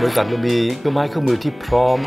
บริษัทเรามีเครื่องไม้เครื่องมือที่พร้อม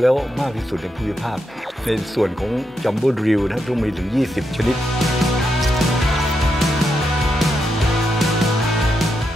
แล้วมากที่สุดในภูมิภาคในส่วนของจัมโบ้ดริลนะต้องมีถึง 20 ชนิด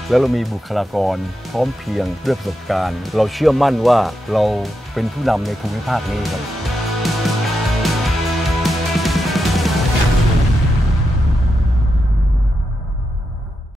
แล้วเรามีบุคลากรพร้อมเพียงด้วยประสบการณ์ เราเชื่อมั่นว่าเราเป็นผู้นำในภูมิภาคนี้ครับ